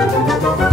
Música